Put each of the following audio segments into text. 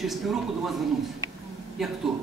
через півроку до вас звернувся? Як хто?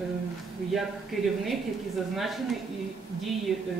Е, Як керівник, який зазначений, і дії е,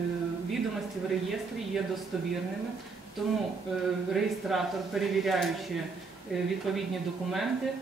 відомості в реєстрі є достовірними, тому е, реєстратор, перевіряючи відповідні документи,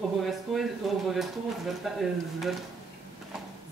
обов'язково звер-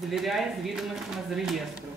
звіряє з відомостями з реєстру.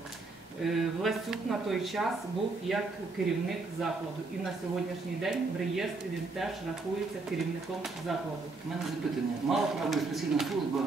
Е, Власюк на той час був як керівник закладу, і на сьогоднішній день в реєстрі він теж рахується керівником закладу. У мене запитання. Мала право реєстраційна служба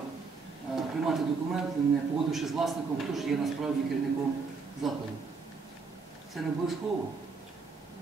е, приймати документи, не погодивши з власником, хто ж є насправді керівником закладу? Це не обов'язково?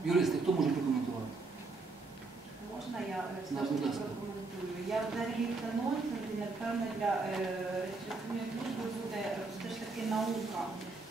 Юристи, хто може прокоментувати? Можна я е, все Да, ж таки прокоментую? Я взагалі це нонсенс і напевно для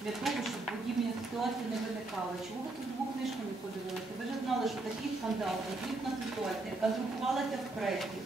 для того, щоб подібні ситуації не виникали. Чого ви тут двох книжку не подивилися? Ви ж знали, що такий скандал, конфліктна ситуація, яка друкувалася в пресі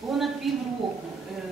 понад півроку. Е,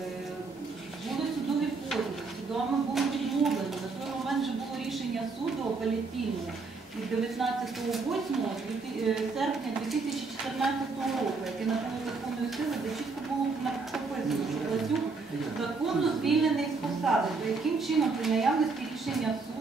були судові позови, судами було відмовлено. На той момент вже було рішення суду апеляційного від 19.08 е, серпня 2014 року, яке набуло законної сили, де чітко було написано, що Власюк законно звільнений з посади. То яким чином при наявності рішення суду,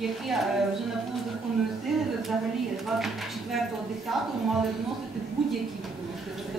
яке е, вже набуло законної сили, взагалі 24.10 мали вносити будь-які? Це.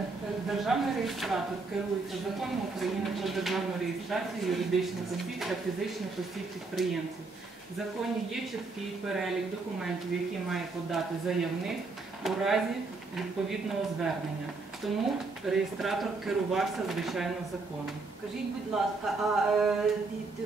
Е, Державний реєстратор керується законом України про державну реєстрацію юридичних осіб та фізичних осіб підприємців. В законі є чіткий перелік документів, які має подати заявник у разі відповідного звернення. Тому реєстратор керувався звичайно законом. Скажіть, будь ласка, а е,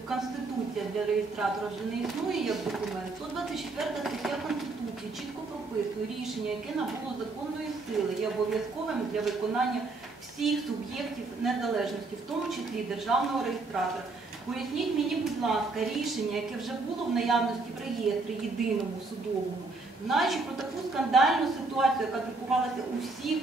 Конституція для реєстратора вже не існує як документ? 124 стаття Конституції чітко прописує рішення, яке набуло законної сили, є обов'язковим для виконання всіх суб'єктів незалежності, в тому числі державного реєстратора. Поясніть мені, будь ласка, рішення, яке вже було в наявності в реєстрі єдиному судовому, знаючи про таку скандальну ситуацію, яка друкувалася у всіх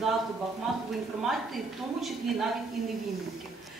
засобах масової інформації, в тому числі навіть і не Вінницьких. Допустити таку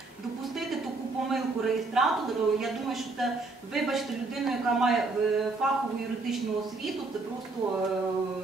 помилку реєстратору, я думаю, що це, вибачте, людина, яка має е, фахову юридичну освіту, це просто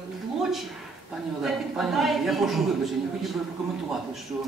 е, злочин. Пані Олег, пані я прошу вибачення, я хотів би прокоментувати, що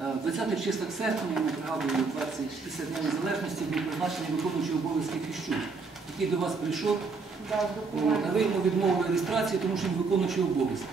е, 20 числах серпня, я не пригадую, 20 після Дня Незалежності був призначений виконуючий обов'язки Фіщук, який до вас прийшов На вимогу відмови реєстрації, тому що він виконуючий обов'язки.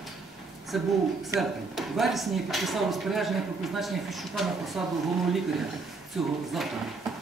Це був серпень. У вересні я підписав розпорядження про призначення Фіщука на посаду головного лікаря цього закладу.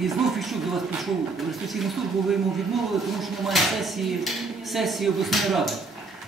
І знов Фіщук до вас прийшов в реєстраційний суд, бо ви йому відмовили, тому що немає сесії, сесії обласної ради.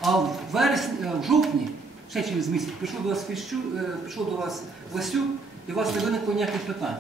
А в вересні, е, в жовтні, ще через місяць, прийшов до вас Фіщук, е, прийшов до вас Васюк, і у вас не виникло ніяких питань.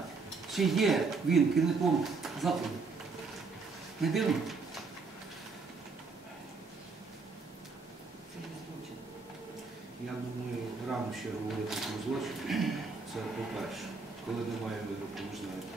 Чи є він керівником закладу? Не дивно? Я думаю, рано ще говорити про злочин. Це по-перше, коли немає вироку, ви знаєте.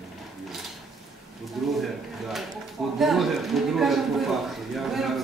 По-друге, да. по-друге, по-друге, по факту. Я зараз.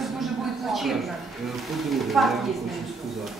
Е, по-друге, я вам хочу сказати.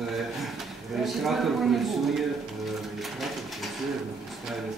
Е, Реєстратор працює, е, реєстратор працює на підставі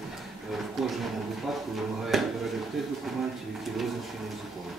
в кожному випадку вимагає перелік тих документів, які визначені законом.